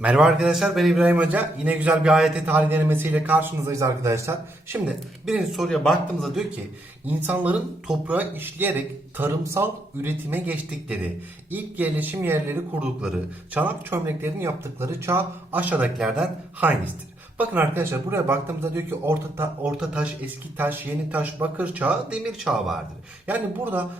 Merhaba arkadaşlar ben İbrahim Hoca. Yine güzel bir AYT tarih denemesiyle karşınızdayız arkadaşlar. Şimdi birinci soruya baktığımızda diyor ki insanların toprağı işleyerek tarımsal üretime geçtikleri, ilk yerleşim yerleri kurdukları, çanak çömleklerin yaptıkları çağ aşağıdakilerden hangisidir? Bakın arkadaşlar buraya baktığımızda diyor ki orta, ta- orta taş, eski taş, yeni taş, bakır çağı, demir çağı vardır. Yani burada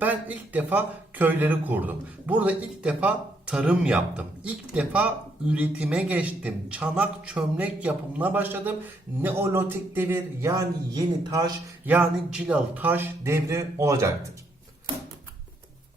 ben ilk defa köyleri kurdum. Burada ilk defa tarım yaptım. İlk defa üretime geçtim. Çanak çömlek yapımına başladım. Neolitik devir yani yeni taş yani cilal taş devri olacaktır.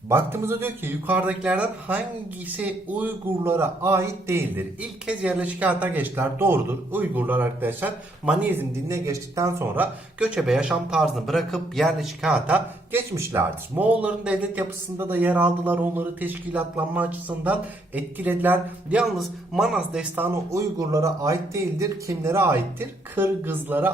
Baktığımızda diyor ki yukarıdakilerden hangisi Uygurlara ait değildir? İlk kez yerleşik hayata geçtiler. Doğrudur. Uygurlar arkadaşlar Manizm dinine geçtikten sonra göçebe yaşam tarzını bırakıp yerleşik hayata geçmişlerdir. Moğolların devlet yapısında da yer aldılar. Onları teşkilatlanma açısından etkilediler. Yalnız Manas destanı Uygurlara ait değildir. Kimlere aittir? Kırgızlara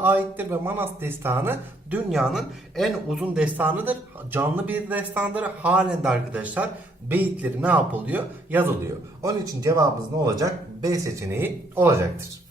aittir ve Manas destanı dünyanın en uzun destanıdır. Canlı bir destandır. Halen de arkadaşlar beyitleri ne yapılıyor? Yazılıyor. Onun için cevabımız ne olacak? B seçeneği olacaktır.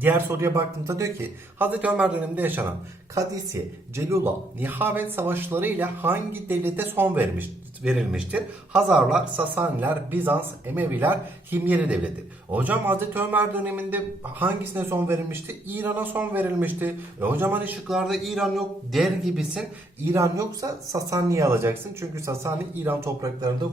Diğer soruya baktığımızda diyor ki Hazreti Ömer döneminde yaşanan Kadisiye, Celula, Nihavet savaşları ile hangi devlete son vermiş, verilmiştir? Hazarlar, Sasaniler, Bizans, Emeviler, Himyeri devleti. Hocam Hazreti Ömer döneminde hangisine son verilmişti? İran'a son verilmişti. E hocam hani şıklarda İran yok der gibisin. İran yoksa Sasani'yi alacaksın. Çünkü Sasani İran topraklarında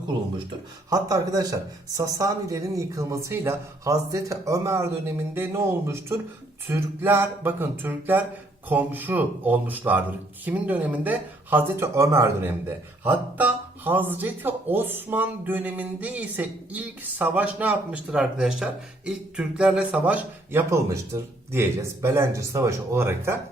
kurulmuştur. Hatta arkadaşlar Sasanilerin yıkılmasıyla Hazreti Ömer döneminde ne olmuştur? Türkler bakın Türkler komşu olmuşlardır. Kimin döneminde? Hazreti Ömer döneminde. Hatta Hazreti Osman döneminde ise ilk savaş ne yapmıştır arkadaşlar? İlk Türklerle savaş yapılmıştır diyeceğiz. Belencir Savaşı olarak da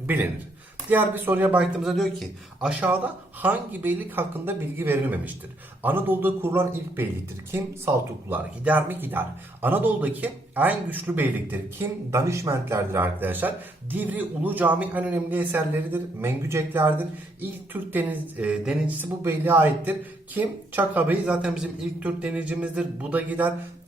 bilinir. Diğer bir soruya baktığımızda diyor ki aşağıda hangi beylik hakkında bilgi verilmemiştir? Anadolu'da kurulan ilk beyliktir. Kim? Saltuklular. Gider mi? Gider. Anadolu'daki en güçlü beyliktir. Kim? Danişmentlerdir arkadaşlar. Divri Ulu Cami en önemli eserleridir. Mengüceklerdir. İlk Türk deniz, e, denizcisi bu beyliğe aittir. Kim? Çaka Bey zaten bizim ilk Türk denizcimizdir. Bu da gider.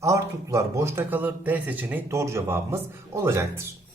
Artuklular boşta kalır. D seçeneği doğru cevabımız olacaktır.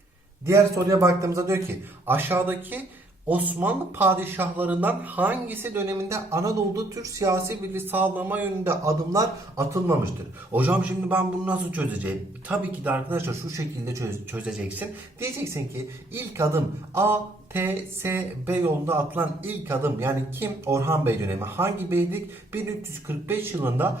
Diğer soruya baktığımızda diyor ki aşağıdaki Osmanlı padişahlarından hangisi döneminde Anadolu'da Türk siyasi birliği sağlama yönünde adımlar atılmamıştır? Hocam şimdi ben bunu nasıl çözeceğim? Tabii ki de arkadaşlar şu şekilde çöz- çözeceksin. Diyeceksin ki ilk adım A, T, S, B yolunda atılan ilk adım yani kim? Orhan Bey dönemi. Hangi beylik? 1345 yılında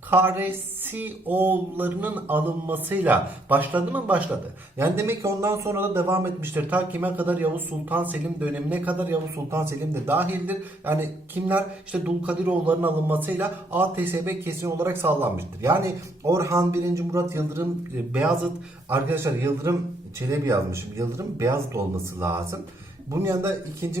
Karesioğullarının alınmasıyla başladı mı? Başladı. Yani demek ki ondan sonra da devam etmiştir. Ta kime kadar Yavuz Sultan Selim dönemine kadar Yavuz Sultan Selim de dahildir. Yani kimler? İşte Dulkadiroğullarının alınmasıyla ATSB kesin olarak sağlanmıştır. Yani Orhan 1. Murat Yıldırım e, Beyazıt arkadaşlar Yıldırım Çelebi yazmışım. Yıldırım Beyazıt olması lazım. Bunun yanında 2.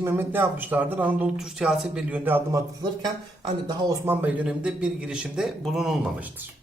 Mehmet ne yapmışlardır? Anadolu Türk siyasi birliği yönünde adım atılırken hani daha Osman Bey döneminde bir girişimde bulunulmamıştır.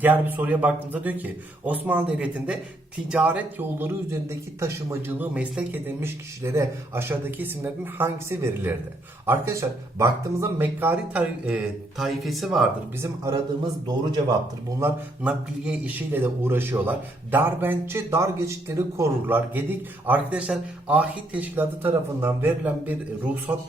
Diğer bir soruya baktığımızda diyor ki Osmanlı Devleti'nde ticaret yolları üzerindeki taşımacılığı meslek edinmiş kişilere aşağıdaki isimlerin hangisi verilirdi? Arkadaşlar baktığımızda Mekkari tay- e, taifesi vardır. Bizim aradığımız doğru cevaptır. Bunlar nakliye işiyle de uğraşıyorlar. Derbentçi dar geçitleri korurlar. Gedik arkadaşlar ahit teşkilatı tarafından verilen bir ruhsat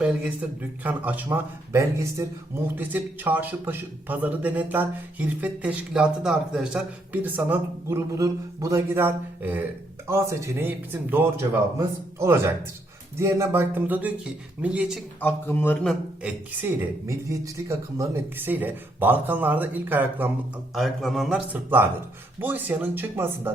belgesidir. Dükkan açma belgesidir. Muhtesip çarşı pazarı denetler. Hilfet teşkilatı da arkadaşlar bir sanat grubudur. Bu da gider e, A seçeneği bizim doğru cevabımız olacaktır. Diğerine baktığımda diyor ki milliyetçilik akımlarının etkisiyle, milliyetçilik akımlarının etkisiyle Balkanlarda ilk ayaklan, ayaklananlar Sırplardır. Bu isyanın çıkmasında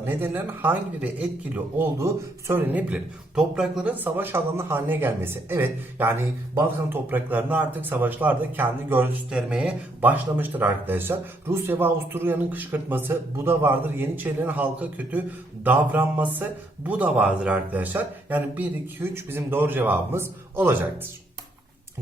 nedenlerin hangileri etkili olduğu söylenebilir. Toprakların savaş alanı haline gelmesi. Evet yani Balkan topraklarında artık savaşlarda kendi göstermeye başlamıştır arkadaşlar. Rusya ve Avusturya'nın kışkırtması bu da vardır. Yeniçerilerin halka kötü davranması bu da vardır arkadaşlar. Yani 1, 2, 3 bizim doğru cevabımız olacaktır.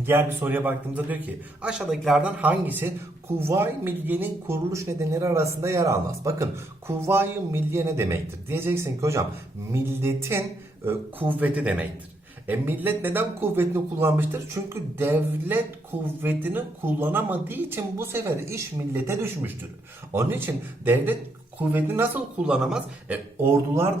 Diğer bir soruya baktığımızda diyor ki aşağıdakilerden hangisi Kuvayi Milliye'nin kuruluş nedenleri arasında yer almaz? Bakın Kuvayi Milliye ne demektir? Diyeceksin ki hocam milletin e, kuvveti demektir. E millet neden kuvvetini kullanmıştır? Çünkü devlet kuvvetini kullanamadığı için bu sefer iş millete düşmüştür. Onun için devlet kuvvetini nasıl kullanamaz? E, ordular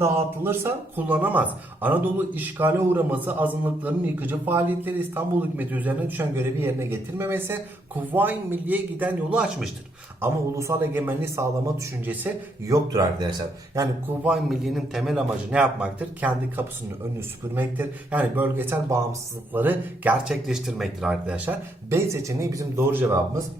dağıtılırsa kullanamaz. Anadolu işgale uğraması, azınlıkların yıkıcı faaliyetleri İstanbul hükümeti üzerine düşen görevi yerine getirmemesi Kuvayi Milliye giden yolu açmıştır. Ama ulusal egemenliği sağlama düşüncesi yoktur arkadaşlar. Yani Kuvayi Milliye'nin temel amacı ne yapmaktır? Kendi kapısının önünü süpürmektir. Yani bölgesel bağımsızlıkları gerçekleştirmektir arkadaşlar. B seçeneği bizim doğru cevabımız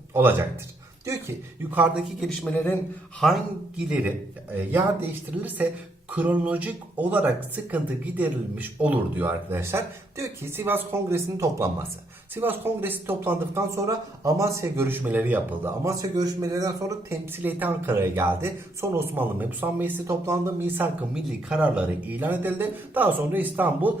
olacaktır. Diyor ki yukarıdaki gelişmelerin hangileri e, yer değiştirilirse kronolojik olarak sıkıntı giderilmiş olur diyor arkadaşlar. Diyor ki Sivas Kongresi'nin toplanması. Sivas Kongresi toplandıktan sonra Amasya görüşmeleri yapıldı. Amasya görüşmelerinden sonra temsiliyeti Ankara'ya geldi. Sonra Osmanlı Mebusan Meclisi toplandı. Misak-ı Milli kararları ilan edildi. Daha sonra İstanbul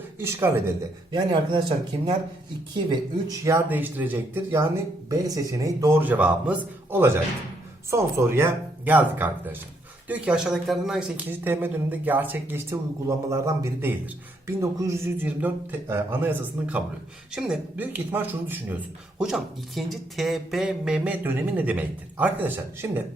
işgal edildi. Yani arkadaşlar kimler 2 ve 3 yer değiştirecektir. Yani B seçeneği doğru cevabımız olacaktır. Son soruya geldik arkadaşlar. Diyor ki aşağıdakilerden hangisi 2. TM döneminde gerçekleştiği uygulamalardan biri değildir. 1924 te- e, Anayasası'nın kabulü. Şimdi büyük ihtimal şunu düşünüyorsun. Hocam 2. TBMM dönemi ne demektir? Arkadaşlar şimdi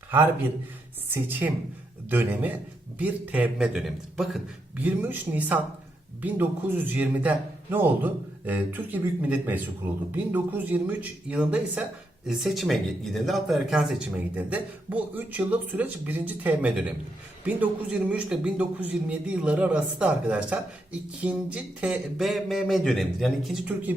her bir seçim dönemi bir TBMM dönemidir. Bakın 23 Nisan 1920'de ne oldu? Ee, Türkiye Büyük Millet Meclisi kuruldu. 1923 yılında ise e, seçime gidildi. Hatta erken seçime gidildi. Bu 3 yıllık süreç birinci TM dönemi. 1923 ile 1927 yılları arası da arkadaşlar ikinci TBMM dönemidir. Yani ikinci Türkiye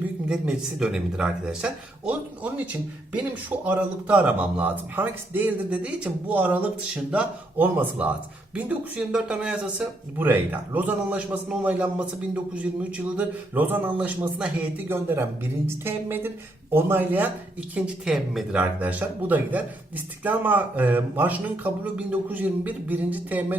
Büyük Millet Meclisi dönemidir arkadaşlar. Onun, onun için benim şu aralıkta aramam lazım. Hangisi değildir dediği için bu aralık dışında olması lazım. 1924 Anayasası buraya. Lozan Anlaşması'nın onaylanması 1923 yılıdır. Lozan Anlaşması'na heyeti gönderen birinci TM'dir. Onaylayan ikinci TM'dir arkadaşlar. Bu da gider. İstiklal Ma- e, Marşı'nın kabulü 1921 birinci TM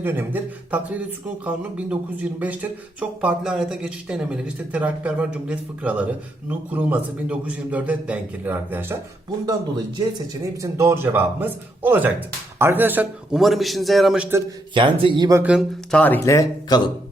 dönemidir. Takrir-i Sükun Kanunu 1925'tir. Çok partili hayata geçiş denemeleri işte terakkiperver cumhuriyet fıkralarının kurulması 1924'e denk gelir arkadaşlar. Bundan dolayı C seçeneği bizim doğru cevabımız olacaktır. Arkadaşlar umarım işinize yaramıştır. Kendinize iyi bakın. Tarihle kalın.